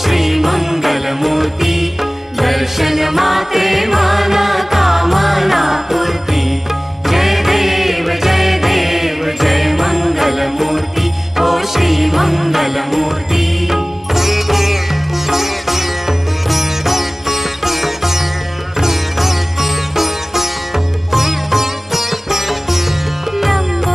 श्रीमङ्गलमूर्ति दर्शनमाते माना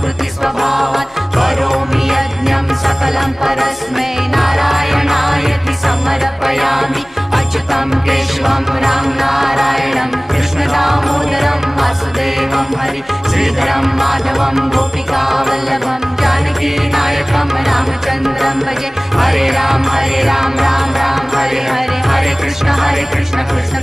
प्रकृतिस्वभावात् करोमि यज्ञं सकलं परस्मै। नारायणायति समर्पयामि। अच्युतं केशवं, राम नारायणं, कृष्णदामोदरं, वासुदेवं, हरि। श्रीधरं, माधवं, गोपिकावल्लभं, जानकीनायकं, रामचन्द्रं भजे। हरे राम हरे राम राम राम, हरे हरे। हरे कृष्ण हरे कृष्ण कृष्ण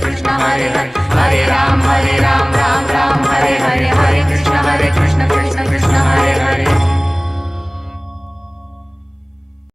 कृष्ण, हरे हरे। हरे राम हरे राम।